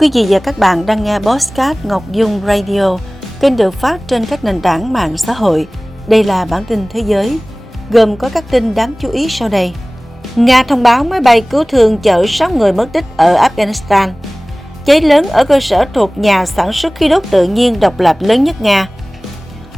Quý vị và các bạn đang nghe Postcard Ngọc Dung Radio, kênh được phát trên các nền tảng mạng xã hội. Đây là bản tin thế giới, gồm có các tin đáng chú ý sau đây. Nga thông báo máy bay cứu thương chở 6 người mất tích ở Afghanistan. Cháy lớn ở cơ sở thuộc nhà sản xuất khí đốt tự nhiên độc lập lớn nhất Nga.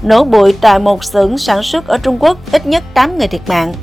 Nổ bụi tại một xưởng sản xuất ở Trung Quốc, ít nhất 8 người thiệt mạng.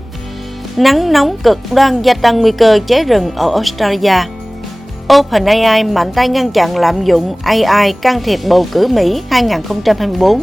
Nắng nóng cực đoan gia tăng nguy cơ cháy rừng ở Australia. OpenAI mạnh tay ngăn chặn lạm dụng AI can thiệp bầu cử Mỹ 2024.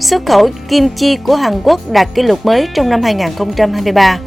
Xuất khẩu kim chi của Hàn Quốc đạt kỷ lục mới trong năm 2023.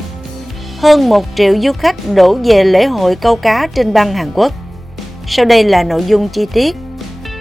Hơn 1 triệu du khách đổ về lễ hội câu cá trên băng Hàn Quốc. Sau đây là nội dung chi tiết.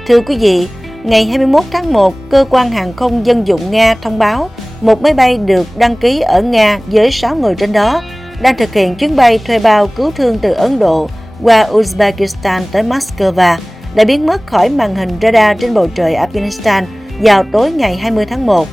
Thưa quý vị, ngày 21 tháng 1, Cơ quan Hàng không Dân dụng Nga thông báo một máy bay được đăng ký ở Nga với 6 người trên đó đang thực hiện chuyến bay thuê bao cứu thương từ Ấn Độ qua Uzbekistan tới Moscow đã biến mất khỏi màn hình radar trên bầu trời Afghanistan vào tối ngày 20 tháng 1.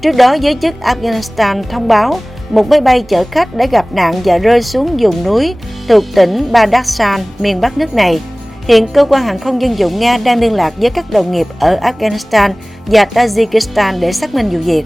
Trước đó, giới chức Afghanistan thông báo một máy bay chở khách đã gặp nạn và rơi xuống vùng núi thuộc tỉnh Badakhshan, miền Bắc nước này. Hiện cơ quan hàng không dân dụng Nga đang liên lạc với các đồng nghiệp ở Afghanistan và Tajikistan để xác minh vụ việc.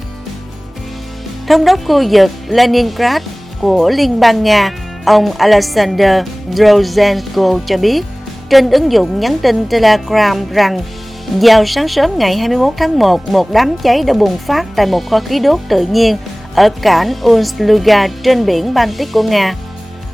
Thống đốc khu vực Leningrad của Liên bang Nga Ông Alexander Drozenko cho biết trên ứng dụng nhắn tin Telegram rằng vào sáng sớm ngày 21 tháng 1, một đám cháy đã bùng phát tại một kho khí đốt tự nhiên ở cảng Ust-Luga trên biển Baltic của Nga.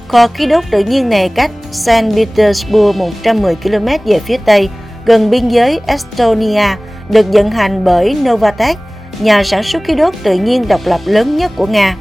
Kho khí đốt tự nhiên này cách Saint Petersburg 110 km về phía tây, gần biên giới Estonia, được vận hành bởi Novatek, nhà sản xuất khí đốt tự nhiên độc lập lớn nhất của Nga.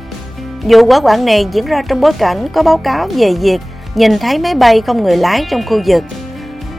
Vụ hỏa hoạn này diễn ra trong bối cảnh có báo cáo về việc nhìn thấy máy bay không người lái trong khu vực.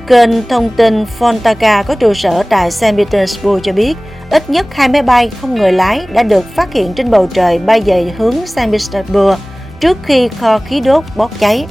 Kênh thông tin Fontaka có trụ sở tại St. Petersburg cho biết, ít nhất hai máy bay không người lái đã được phát hiện trên bầu trời bay về hướng St. Petersburg trước khi kho khí đốt bốc cháy.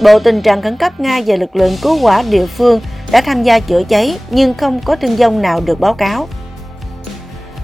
Bộ tình trạng khẩn cấp Nga và lực lượng cứu hỏa địa phương đã tham gia chữa cháy nhưng không có thương vong nào được báo cáo.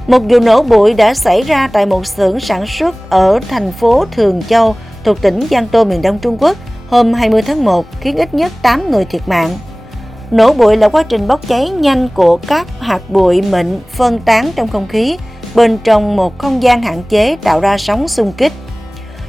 Một vụ nổ bụi đã xảy ra tại một xưởng sản xuất ở thành phố Thường Châu, thuộc tỉnh Giang Tô, miền Đông Trung Quốc, hôm 20 tháng 1 khiến ít nhất 8 người thiệt mạng. Nổ bụi là quá trình bốc cháy nhanh của các hạt bụi mịn phân tán trong không khí, bên trong một không gian hạn chế tạo ra sóng xung kích.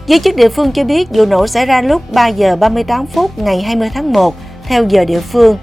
Giới chức địa phương cho biết vụ nổ xảy ra lúc 3 giờ 38 phút ngày 20 tháng 1 theo giờ địa phương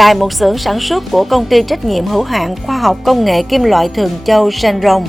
tại một xưởng sản xuất của công ty trách nhiệm hữu hạn khoa học công nghệ kim loại Thường Châu Senrong.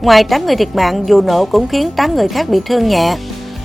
Ngoài 8 người thiệt mạng, vụ nổ cũng khiến 8 người khác bị thương nhẹ.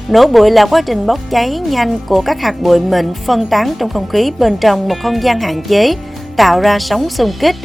Nổ bụi là quá trình bốc cháy nhanh của các hạt bụi mịn phân tán trong không khí bên trong một không gian hạn chế, tạo ra sóng xung kích.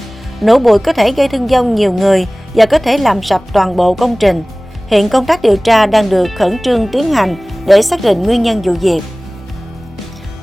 Nổ bụi có thể gây thương vong nhiều người và có thể làm sập toàn bộ công trình. Hiện công tác điều tra đang được khẩn trương tiến hành để xác định nguyên nhân vụ việc.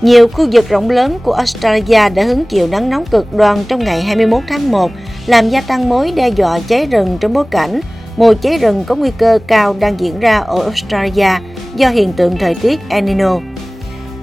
Nhiều khu vực rộng lớn của Australia đã hứng chịu nắng nóng cực đoan trong ngày 21 tháng 1, làm gia tăng mối đe dọa cháy rừng trong bối cảnh mùa cháy rừng có nguy cơ cao đang diễn ra ở Australia do hiện tượng thời tiết El Nino.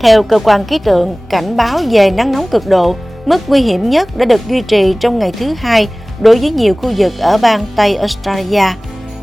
Theo cơ quan khí tượng, cảnh báo về nắng nóng cực độ, mức nguy hiểm nhất đã được duy trì trong ngày thứ hai đối với nhiều khu vực ở bang Tây Australia.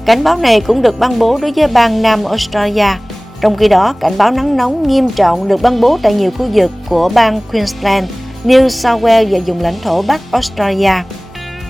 Cảnh báo này cũng được ban bố đối với bang Nam Australia. Trong khi đó, cảnh báo nắng nóng nghiêm trọng được ban bố tại nhiều khu vực của bang Queensland, New South Wales và vùng lãnh thổ Bắc Australia.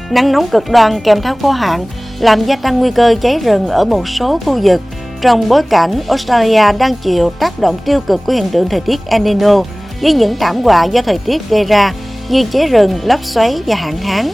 Nắng nóng cực đoan kèm theo khô hạn làm gia tăng nguy cơ cháy rừng ở một số khu vực trong bối cảnh Australia đang chịu tác động tiêu cực của hiện tượng thời tiết El Nino với những thảm họa do thời tiết gây ra như cháy rừng, lốc xoáy và hạn hán.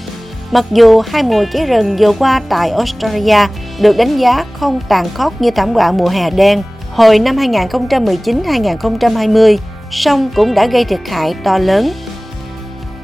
Mặc dù hai mùa cháy rừng vừa qua tại Australia được đánh giá không tàn khốc như thảm họa mùa hè đen hồi năm 2019-2020, song cũng đã gây thiệt hại to lớn.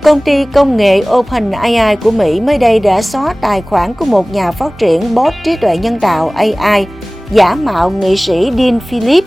Công ty công nghệ OpenAI của Mỹ mới đây đã xóa tài khoản của một nhà phát triển bot trí tuệ nhân tạo AI giả mạo nghị sĩ Dean Philip,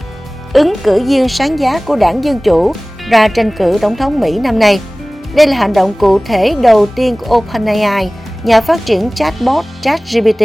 ứng cử viên sáng giá của đảng Dân Chủ ra tranh cử tổng thống Mỹ năm nay. Đây là hành động cụ thể đầu tiên của OpenAI, nhà phát triển chatbot ChatGPT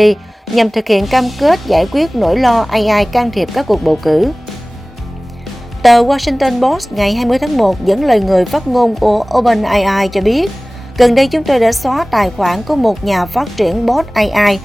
nhằm thực hiện cam kết giải quyết nỗi lo AI can thiệp các cuộc bầu cử. Tờ Washington Post ngày 20 tháng 1 dẫn lời người phát ngôn của OpenAI cho biết, gần đây chúng tôi đã xóa tài khoản của một nhà phát triển bot AI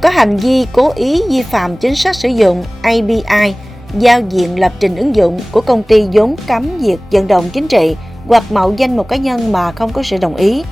có hành vi cố ý vi phạm chính sách sử dụng API giao diện lập trình ứng dụng của công ty vốn cấm việc vận động chính trị hoặc mạo danh một cá nhân mà không có sự đồng ý.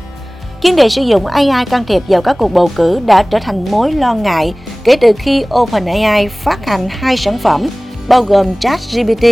Chuyên đề sử dụng AI can thiệp vào các cuộc bầu cử đã trở thành mối lo ngại kể từ khi OpenAI phát hành hai sản phẩm bao gồm ChatGPT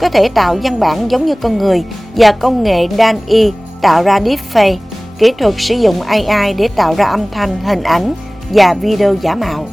có thể tạo văn bản giống như con người và công nghệ DALL-E tạo ra deepfake, kỹ thuật sử dụng AI để tạo ra âm thanh, hình ảnh và video giả mạo.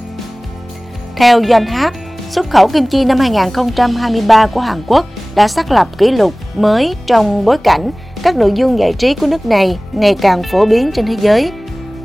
Theo Doanh Hát, xuất khẩu kim chi năm 2023 của Hàn Quốc đã xác lập kỷ lục mới trong bối cảnh các nội dung giải trí của nước này ngày càng phổ biến trên thế giới.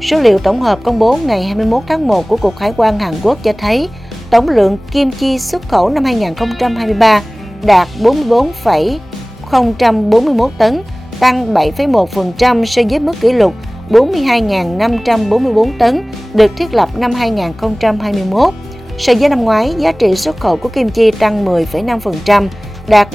Số liệu tổng hợp công bố ngày 21 tháng 1 của Cục Hải quan Hàn Quốc cho thấy tổng lượng kim chi xuất khẩu năm 2023 đạt 44,041 tấn, tăng 7,1% so với mức kỷ lục 42.544 tấn được thiết lập năm 2021. So với năm ngoái, giá trị xuất khẩu của kim chi tăng 10,5%, đạt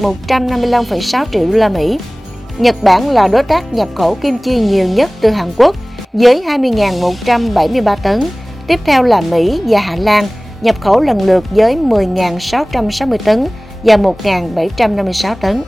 155,6 triệu đô la Mỹ. Nhật Bản là đối tác nhập khẩu kim chi nhiều nhất từ Hàn Quốc với 20.173 tấn. Tiếp theo là Mỹ và Hà Lan nhập khẩu lần lượt với 10.660 tấn và 1.756 tấn.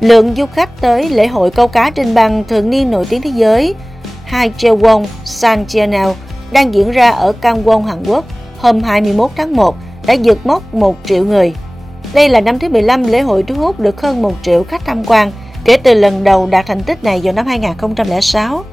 Lượng du khách tới lễ hội câu cá trên băng thường niên nổi tiếng thế giới Haejeon San Channel đang diễn ra ở Gangwon, Hàn Quốc hôm 21 tháng 1 đã vượt mốc 1 triệu người. Đây là năm thứ 15 lễ hội thu hút được hơn 1 triệu khách tham quan kể từ lần đầu đạt thành tích này vào năm 2006.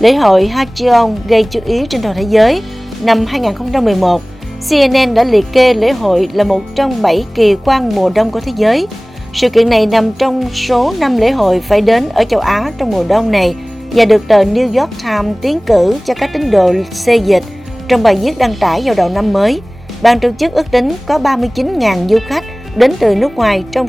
Lễ hội Hacheon gây chú ý trên toàn thế giới. Năm 2011, CNN đã liệt kê lễ hội là một trong 7 kỳ quan mùa đông của thế giới. Sự kiện này nằm trong số 5 lễ hội phải đến ở châu Á trong mùa đông này và được tờ New York Times tiến cử cho các tín đồ xê dịch trong bài viết đăng tải vào đầu năm mới. Ban tổ chức ước tính có 39.000 du khách đến từ nước ngoài trong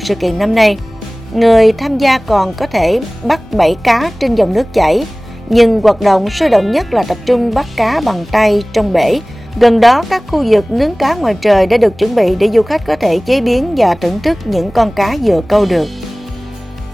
sự kiện năm nay. Người tham gia còn có thể bắt bẫy cá trên dòng nước chảy, nhưng hoạt động sôi động nhất là tập trung bắt cá bằng tay trong bể. Gần đó, các khu vực nướng cá ngoài trời đã được chuẩn bị để du khách có thể chế biến và thưởng thức những con cá vừa câu được.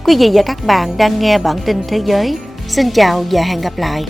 Quý vị và các bạn đang nghe bản tin thế giới. Xin chào và hẹn gặp lại.